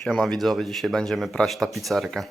Siema widzowie, dzisiaj będziemy prać tapicerkę.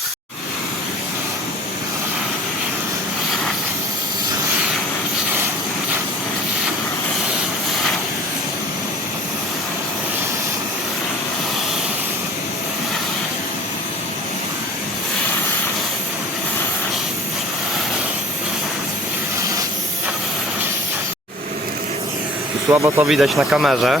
Słabo to widać na kamerze,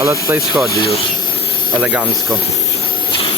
ale tutaj schodzi już elegancko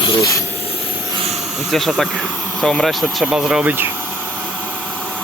drut. Więc jeszcze tak całą resztę trzeba zrobić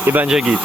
i będzie git.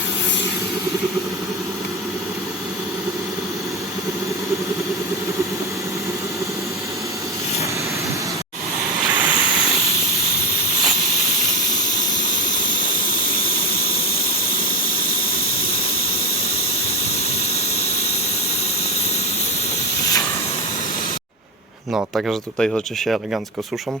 No, także tutaj rzeczy się elegancko suszą.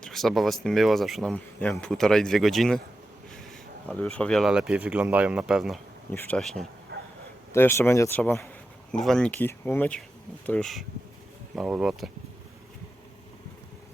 Trochę zabawa z tym było, zeszło nam, nie wiem, półtorej, dwie godziny. Ale już o wiele lepiej wyglądają na pewno niż wcześniej. To jeszcze będzie trzeba dywanniki umyć. To już mało roboty.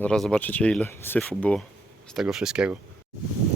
Zaraz zobaczycie ile syfu było z tego wszystkiego.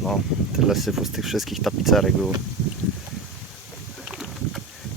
No, tyle syfu z tych wszystkich tapicerek było.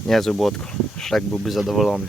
Niezły błotko. Szrek byłby zadowolony.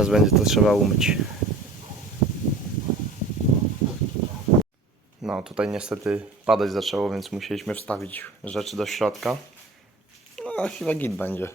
Teraz będzie to trzeba umyć. No, tutaj niestety padać zaczęło, więc musieliśmy wstawić rzeczy do środka. No, a chyba git będzie.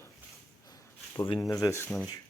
Powinny wyschnąć.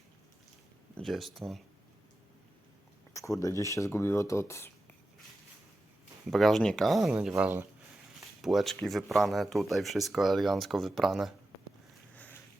Gdzie jest to? Kurde, gdzieś się zgubiło to od bagażnika, no nieważne. Półeczki wyprane, tutaj wszystko elegancko wyprane.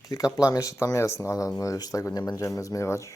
Kilka plam jeszcze tam jest, no ale no już tego nie będziemy zmywać.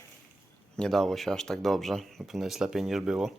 Nie dało się aż tak dobrze. Na pewno jest lepiej niż było.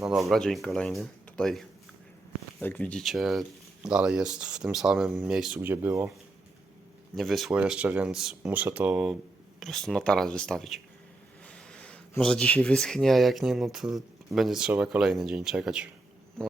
No dobra, dzień kolejny. Tutaj, jak widzicie, dalej jest w tym samym miejscu, gdzie było. Nie wyschło jeszcze, więc muszę to po prostu na taras wystawić. Może dzisiaj wyschnie, a jak nie, no to będzie trzeba kolejny dzień czekać. No,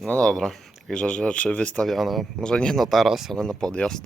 no dobra, także rzeczy wystawione. Może nie na taras, ale na podjazd.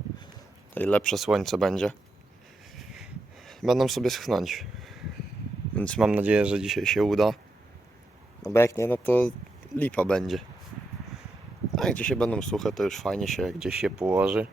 Tutaj lepsze słońce będzie. Będą sobie schnąć. Więc mam nadzieję, że dzisiaj się uda. No bo jak nie, no to lipa będzie. A jak dzisiaj będą suche, to już fajnie się gdzieś się położy.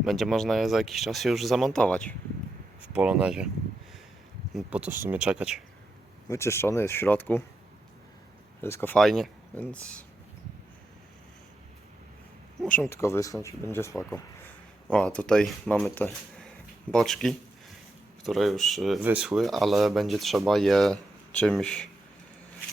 Będzie można je za jakiś czas już zamontować w polonezie. Po to w sumie czekać. Wyczyszczony jest w środku. Wszystko fajnie, więc muszę tylko wyschnąć i będzie spoko. O, a tutaj mamy te boczki, które już y, wyschły, ale będzie trzeba je czymś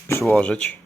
przyłożyć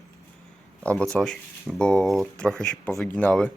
albo coś, bo trochę się powyginały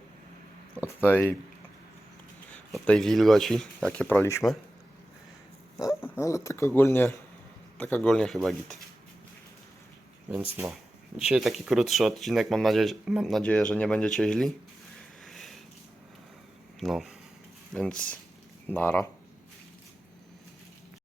od tej, od tej wilgoci, jakie praliśmy. No, ale tak ogólnie, tak ogólnie chyba git. Więc no. Dzisiaj taki krótszy odcinek, mam nadzieję, mam nadzieję, że nie będziecie źli. No, więc nara.